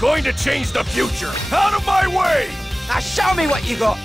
going to change the future. Out of my way! Now show me what you got.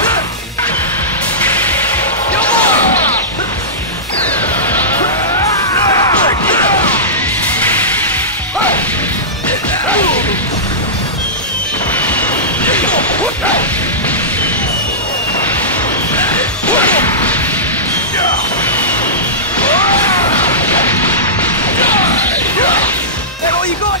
That all you got?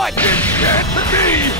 You're mine. Can't be!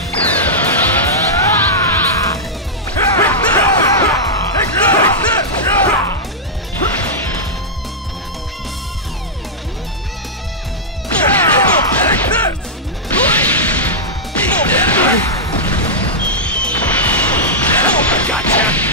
Gotcha!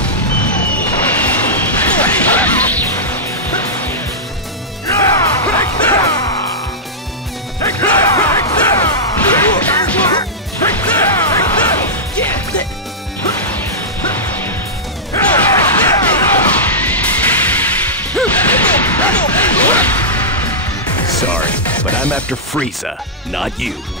Sorry, but I'm after Frieza, not you.